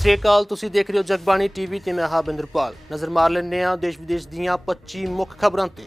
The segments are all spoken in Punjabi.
ਸ੍ਰੀ ਅਕਾਲ, ਤੁਸੀਂ ਦੇਖ ਰਹੇ ਹੋ ਜਗਬਾਣੀ ਟੀਵੀ ਤੇ ਮੈਂ ਹਾਂ ਬਿੰਦਰਪਾਲ। ਨਜ਼ਰ ਮਾਰ ਲੈਂਦੇ ਹਾਂ ਦੇਸ਼ ਵਿਦੇਸ਼ ਦੀਆਂ 25 ਮੁੱਖ ਖਬਰਾਂ ਤੇ।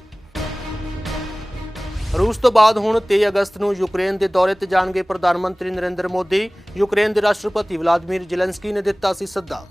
ਰੂਸ ਤੋਂ ਬਾਅਦ ਹੁਣ 23 ਅਗਸਤ ਨੂੰ ਯੂਕਰੇਨ ਦੇ ਦੌਰੇ ਤੇ ਜਾਣਗੇ ਪ੍ਰਧਾਨ ਮੰਤਰੀ ਨਰਿੰਦਰ ਮੋਦੀ। ਯੂਕਰੇਨ ਦੇ ਰਾਸ਼ਟਰਪਤੀ ਵਲਾਦੀਮੀਰ ਜ਼ੈਲੈਂਸਕੀ ਨੇ ਦਿੱਤਾ ਸੀ ਸੱਦਾ।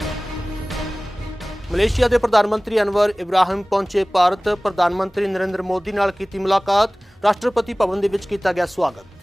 ਮਲੇਸ਼ੀਆ ਦੇ ਪ੍ਰਧਾਨ ਮੰਤਰੀ ਅਨਵਰ ਇਬਰਾਹਿਮ ਪਹੁੰਚੇ ਭਾਰਤ। ਪ੍ਰਧਾਨ ਮੰਤਰੀ ਨਰਿੰਦਰ ਮੋਦੀ ਨਾਲ ਕੀਤੀ ਮੁਲਾਕਾਤ। ਰਾਸ਼ਟਰਪਤੀ ਭਵਨ ਦੇ ਵਿੱਚ ਕੀਤਾ ਗਿਆ ਸਵਾਗਤ।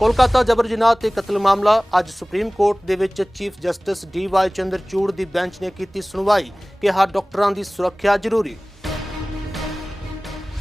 ਕੋਲਕਾਤਾ ਜਬਰ ਜਨਾਹ ਤੇ ਕਤਲ ਮਾਮਲਾ। ਅੱਜ ਸੁਪਰੀਮ ਕੋਰਟ ਦੇ ਵਿੱਚ chief justice D Y Chandrachud ਦੀ ਬੈਂਚ ਨੇ ਕੀਤੀ ਸੁਣਵਾਈ ਕਿਹਾ ਡਾਕਟਰਾਂ ਦੀ ਸੁਰੱਖਿਆ ਜ਼ਰੂਰੀ।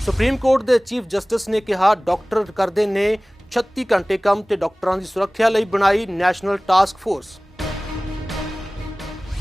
ਸੁਪਰੀਮ ਕੋਰਟ ਦੇ ਚੀਫ ਜਸਟਿਸ ਨੇ ਕਿਹਾ, ਡਾਕਟਰ ਕਰਦੇ ਨੇ 36 ਘੰਟੇ ਕੰਮ ਤੇ ਡਾਕਟਰਾਂ ਦੀ ਸੁਰੱਖਿਆ ਲਈ ਬਣਾਈ ਨੈਸ਼ਨਲ ਟਾਸਕ ਫੋਰਸ।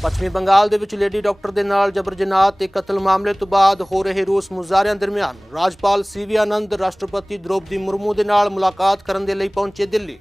ਪੱਛਮੀ ਬੰਗਾਲ ਦੇ ਵਿੱਚ ਲੇਡੀ ਡਾਕਟਰ ਦੇ ਨਾਲ ਜਬਰ ਜਨਾਹ ਤੇ ਕਤਲ ਮਾਮਲੇ ਤੋਂ ਬਾਅਦ ਹੋ ਰਹੇ ਰੋਸ ਮੁਜ਼ਾਹਰਿਆਂ ਦਰਮਿਆਨ, ਰਾਜਪਾਲ ਸੀ ਵੀ ਆਨੰਦ, ਰਾਸ਼ਟਰਪਤੀ ਦ੍ਰੋਪਦੀ ਮੁਰਮੂ ਦੇ ਨਾਲ ਮੁਲਾਕਾਤ ਕਰਨ ਦੇ ਲਈ ਪਹੁੰਚੇ ਦਿੱਲੀ।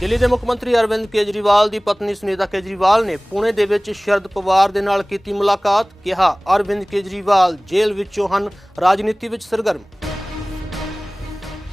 ਦਿੱਲੀ ਦੇ ਮੁੱਖ ਮੰਤਰੀ ਅਰਵਿੰਦ ਕੇਜਰੀਵਾਲ ਦੀ ਪਤਨੀ ਸੁਨੀਤਾ ਕੇਜਰੀਵਾਲ ਨੇ ਪੁਣੇ ਦੇ ਵਿੱਚ ਸ਼ਰਦ ਪਵਾਰ ਦੇ ਨਾਲ ਕੀਤੀ ਮੁਲਾਕਾਤ, ਕਿਹਾ ਅਰਵਿੰਦ ਕੇਜਰੀਵਾਲ ਜੇਲ੍ਹ ਵਿੱਚੋਂ ਹਨ, ਰਾਜਨੀਤੀ ਵਿੱਚ ਸਰਗਰਮ।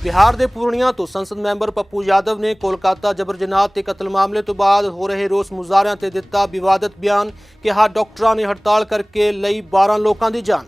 ਬਿਹਾਰ ਦੇ ਪੂਰਨੀਆ ਤੋਂ ਸੰਸਦ ਮੈਂਬਰ ਪੱਪੂ ਯਾਦਵ ਨੇ ਕੋਲਕਾਤਾ ਜਬਰ ਜਨਾਹ ਤੇ ਕਤਲ ਮਾਮਲੇ ਤੋਂ ਬਾਅਦ ਹੋ ਰਹੇ ਰੋਸ ਮੁਜ਼ਾਹਰਿਆਂ ਤੇ ਦਿੱਤਾ ਵਿਵਾਦਤ ਬਿਆਨ ਕਿਹਾ ਡਾਕਟਰਾਂ ਨੇ ਹੜਤਾਲ ਕਰਕੇ ਲਈ 12 ਲੋਕਾਂ ਦੀ ਜਾਨ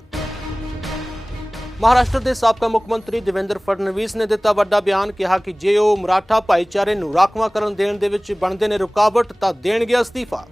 ਮਹਾਰਾਸ਼ਟਰ ਦੇ ਸਾਬਕਾ ਮੁੱਖ ਮੰਤਰੀ ਦੇਵੇਂਦਰ ਫਡਨਵੀਸ ਨੇ ਦਿੱਤਾ ਵੱਡਾ ਬਿਆਨ ਕਿਹਾ ਕਿ ਜੇ ਉਹ ਮਰਾਠਾ ਭਾਈਚਾਰੇ ਨੂੰ ਰਾਖਵਾਂ ਕਰਨ ਦੇਣ ਦੇ ਵਿੱਚ ਬਣਦੇ ਨੇ ਰੁਕਾਵਟ ਤਾਂ ਦੇਣਗੇ ਅਸਤੀਫਾ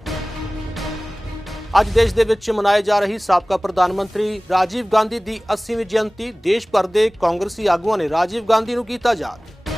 ਅੱਜ ਦੇਸ਼ ਦੇ ਵਿੱਚ ਮਨਾਏ ਜਾ ਰਹੀ ਸਾਬਕਾ ਪ੍ਰਧਾਨ ਮੰਤਰੀ ਰਾਜੀਵ ਗਾਂਧੀ ਦੀ 80ਵੀਂ ਜਯੰਤੀ, ਦੇਸ਼ ਭਰ ਦੇ ਕਾਂਗਰਸੀ ਆਗੂਆਂ ਨੇ ਰਾਜੀਵ ਗਾਂਧੀ ਨੂੰ ਕੀਤਾ ਯਾਦ।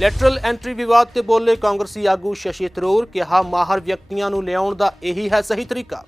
ਲੈਟਰਲ ਐਂਟਰੀ ਵਿਵਾਦ ਤੇ ਬੋਲੇ ਕਾਂਗਰਸੀ ਆਗੂ ਸ਼ਸ਼ੀ ਥਰੂਰ ਕਿਹਾ, ਮਾਹਰ ਵਿਅਕਤੀਆਂ ਨੂੰ ਲਿਆਉਣ ਦਾ ਇਹੀ ਹੈ ਸਹੀ ਤਰੀਕਾ।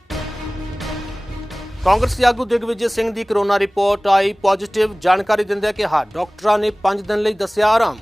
ਕਾਂਗਰਸੀ ਆਗੂ ਦਿਗਵਿਜੇ ਸਿੰਘ ਦੀ ਕਰੋਨਾ ਰਿਪੋਰਟ ਆਈ, ਪੋਜ਼ਿਟਿਵ ਜਾਣਕਾਰੀ ਦਿੰਦਿਆਂ ਕਿਹਾ, ਡਾਕਟਰਾਂ ਨੇ 5 ਦਿਨ ਲਈ ਦੱਸਿਆ ਆਰਾਮ।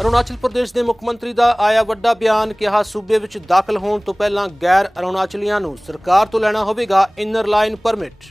ਅਰੁਣਾਚਲ ਪ੍ਰਦੇਸ਼ ਦੇ ਮੁੱਖ ਮੰਤਰੀ ਦਾ ਆਇਆ ਵੱਡਾ ਬਿਆਨ ਕਿਹਾ, ਸੂਬੇ ਵਿੱਚ ਦਾਖਲ ਹੋਣ ਤੋਂ ਪਹਿਲਾਂ ਗੈਰ ਅਰੁਣਾਚਲੀਆਂ ਨੂੰ ਸਰਕਾਰ ਤੋਂ ਲੈਣਾ ਹੋਵੇਗਾ ਇਨਰ ਲਾਈਨ ਪਰਮਿਟ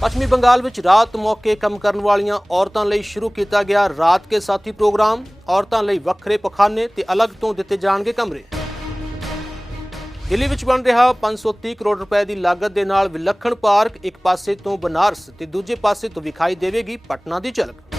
ਪੱਛਮੀ ਬੰਗਾਲ ਵਿੱਚ ਰਾਤ ਮੌਕੇ ਕੰਮ ਕਰਨ ਵਾਲੀਆਂ ਔਰਤਾਂ ਲਈ ਸ਼ੁਰੂ ਕੀਤਾ ਗਿਆ ਰਾਤ ਕੇ ਸਾਥੀ ਪ੍ਰੋਗਰਾਮ। ਔਰਤਾਂ ਲਈ ਵੱਖਰੇ ਪਖਾਨੇ ਤੇ ਅਲੱਗ ਤੋਂ ਦਿੱਤੇ ਜਾਣਗੇ ਕਮਰੇ। ਦਿੱਲੀ ਵਿੱਚ ਬਣ ਰਿਹਾ 530 ਕਰੋੜ ਰੁਪਏ ਦੀ ਲਾਗਤ ਦੇ ਨਾਲ ਵਿਲੱਖਣ ਪਾਰਕ ਇੱਕ ਪਾਸੇ ਤੋਂ ਬਨਾਰਸ ਤੇ ਦੂਜੇ ਪਾਸੇ ਤੋਂ ਵਿਖਾਈ ਦੇਵੇਗੀ ਪਟਨਾ ਦੀ ਝਲਕ।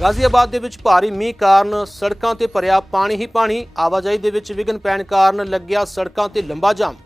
ਗਾਜ਼ੀਆਬਾਦ ਦੇ ਵਿੱਚ ਭਾਰੀ ਮੀਂਹ ਕਾਰਨ ਸੜਕਾਂ ਤੇ ਭਰਿਆ ਪਾਣੀ ਹੀ ਪਾਣੀ। ਆਵਾਜਾਈ ਦੇ ਵਿੱਚ ਵਿਘਨ ਪੈਣ ਕਾਰਨ ਲੱਗਿਆ ਸੜਕਾਂ ਤੇ ਲੰਬਾ ਜਾਮ।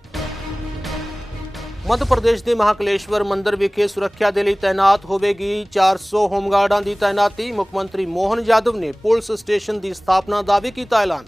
ਮੱਧ ਪ੍ਰਦੇਸ਼ ਦੇ ਮਹਾਕਲੇਸ਼ਵਰ ਮੰਦਿਰ ਵਿਖੇ ਸੁਰੱਖਿਆ ਦੇ ਲਈ ਤਾਇਨਾਤ ਹੋਵੇਗੀ 400 ਹੋਮਗਾਰਡਾਂ ਦੀ ਤਾਇਨਾਤੀ। ਮੁੱਖ ਮੰਤਰੀ ਮੋਹਨ ਯਾਦਵ ਨੇ ਪੁਲਿਸ ਸਟੇਸ਼ਨ ਦੀ ਸਥਾਪਨਾ ਦਾ ਵੀ ਕੀਤਾ ਐਲਾਨ।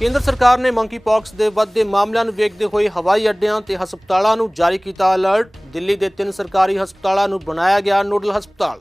ਕੇਂਦਰ ਸਰਕਾਰ ਨੇ ਮੰਕੀ ਪੌਕਸ ਦੇ ਵੱਧਦੇ ਮਾਮਲਿਆਂ ਨੂੰ ਵੇਖਦੇ ਹੋਏ ਹਵਾਈ ਅੱਡਿਆਂ ਤੇ ਹਸਪਤਾਲਾਂ ਨੂੰ ਜਾਰੀ ਕੀਤਾ ਅਲਰਟ। ਦਿੱਲੀ ਦੇ ਤਿੰਨ ਸਰਕਾਰੀ ਹਸਪਤਾਲਾਂ ਨੂੰ ਬਣਾਇਆ ਗਿਆ ਨੋਡਲ ਹਸਪਤਾਲ।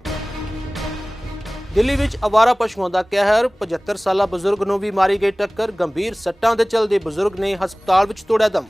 ਦਿੱਲੀ ਵਿੱਚ ਅਵਾਰਾ ਪਸ਼ੂਆਂ ਦਾ ਕਹਿਰ 75 ਸਾਲਾ ਬਜ਼ੁਰਗ ਨੂੰ ਵੀ ਮਾਰੀ ਗਈ ਟੱਕਰ, ਗੰਭੀਰ ਸੱਟਾਂ ਦੇ ਚਲਦੇ ਬਜ਼ੁਰਗ ਨੇ ਹਸਪਤਾਲ ਵਿੱਚ ਤੋੜਿਆ ਦਮ।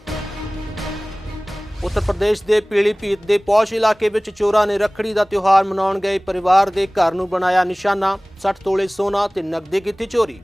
ਉੱਤਰ ਪ੍ਰਦੇਸ਼ ਦੇ ਪੀਲੀਭੀਤ ਦੇ ਪੌਸ਼ ਇਲਾਕੇ ਵਿੱਚ ਚੋਰਾਂ ਨੇ ਰੱਖੜੀ ਦਾ ਤਿਉਹਾਰ ਮਨਾਉਣ ਗਏ ਪਰਿਵਾਰ ਦੇ ਘਰ ਨੂੰ ਬਣਾਇਆ ਨਿਸ਼ਾਨਾ 60 ਤੋਲੇ ਸੋਨਾ ਤੇ ਨਕਦੀ ਕੀਤੀ ਚੋਰੀ।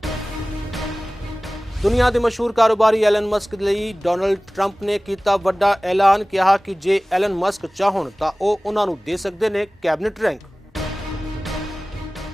ਦੁਨੀਆ ਦੇ ਮਸ਼ਹੂਰ ਕਾਰੋਬਾਰੀ ਐਲਨ ਮਸਕ ਲਈ ਡੋਨਲਡ ਟਰੰਪ ਨੇ ਕੀਤਾ ਵੱਡਾ ਐਲਾਨ, ਕਿਹਾ ਕਿ ਜੇ ਐਲਨ ਮਸਕ ਚਾਹਣ ਤਾਂ ਉਹ ਉਹਨਾਂ ਨੂੰ ਦੇ ਸਕਦੇ ਨੇ ਕੈਬਨਿਟ ਰੈਂਕ।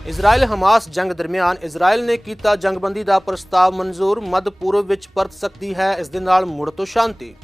ਇਜ਼ਰਾਈਲ ਹਮਾਸ ਜੰਗ ਦਰਮਿਆਨ ਇਜ਼ਰਾਈਲ ਨੇ ਕੀਤਾ ਜੰਗਬੰਦੀ ਦਾ ਪ੍ਰਸਤਾਵ ਮਨਜ਼ੂਰ, ਮੱਧ ਪੂਰਬ ਵਿੱਚ ਪਰਤ ਸਕਦੀ ਹੈ, ਇਸ ਦੇ ਨਾਲ ਮੁੜ ਤੋਂ ਸ਼ਾਂਤੀ।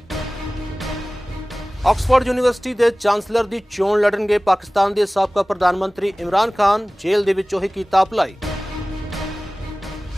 ਆਕਸਫੋਰਡ ਯੂਨੀਵਰਸਿਟੀ ਦੇ ਚਾਂਸਲਰ ਦੀ ਚੋਣ ਲੜਨਗੇ ਪਾਕਿਸਤਾਨ ਦੇ ਸਾਬਕਾ ਪ੍ਰਧਾਨ ਮੰਤਰੀ ਇਮਰਾਨ ਖਾਨ, ਜੇਲ੍ਹ ਦੇ ਵਿੱਚੋਂ ਹੀ ਕੀਤਾ ਅਪਲਾਈ।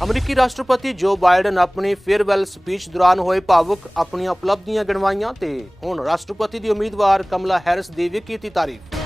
ਅਮਰੀਕੀ ਰਾਸ਼ਟਰਪਤੀ ਜੋ ਬਾਈਡਨ ਆਪਣੀ ਫੇਅਰਵੈਲ ਸਪੀਚ ਦੌਰਾਨ ਹੋਏ ਭਾਵੁਕ ਆਪਣੀਆਂ ਉਪਲਬਧੀਆਂ ਗਿਣਵਾਈਆਂ ਤੇ ਹੁਣ ਰਾਸ਼ਟਰਪਤੀ ਦੀ ਉਮੀਦਵਾਰ ਕਮਲਾ ਹੈਰਿਸ ਦੀ ਵੀ ਕੀਤੀ ਤਾਰੀਫ।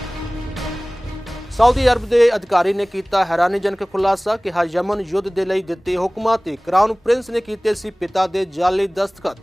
ਸਾਊਦੀ ਅਰਬ ਦੇ ਅਧਿਕਾਰੀ ਨੇ ਕੀਤਾ ਹੈਰਾਨੀਜਨਕ ਖੁਲਾਸਾ ਕਿ ਯਮਨ ਯੁੱਧ ਦੇ ਲਈ ਦਿੱਤੇ ਹੁਕਮਾਂ ਤੇ ਕਰਾਊਨ ਪ੍ਰਿੰਸ ਨੇ ਕੀਤੇ ਸੀ ਪਿਤਾ ਦੇ ਜਾਲੀ ਦਸਤਖਤ।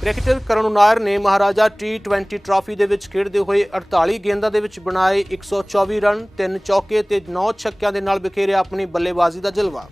ਕ੍ਰਿਕਟਰ ਕਰਣ ਨਾਇਰ ਨੇ ਮਹਾਰਾਜਾ ਟੀ20 ਟਰਾਫੀ ਦੇ ਵਿੱਚ ਖੇਡਦੇ ਹੋਏ 48 ਗੇਂਦਾਂ ਦੇ ਵਿੱਚ ਬਣਾਏ 124 ਰਨ 3 ਚੌਕੇ ਤੇ 9 ਛੱਕਿਆਂ ਦੇ ਨਾਲ ਬਿਖੇਰਿਆ ਆਪਣੀ ਬੱਲੇਬਾਜ਼ੀ ਦਾ ਜਲਵਾ।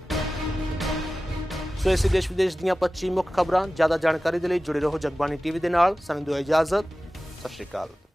ਸੋ ਇਸੇ ਦੇਸ਼ ਵਿਦੇਸ਼ ਦੀਆਂ 25 ਮੁੱਖ ਖਬਰਾਂ, ਜ਼ਿਆਦਾ ਜਾਣਕਾਰੀ ਦੇ ਲਈ ਜੁੜੇ ਰਹੋ ਜਗਬਾਣੀ ਟੀਵੀ ਦੇ ਨਾਲ। ਸਾਨੂੰ ਦਿਓ ਇਜਾਜ਼ਤ। ਸਤਿ ਸ਼੍ਰੀ ਅਕਾਲ।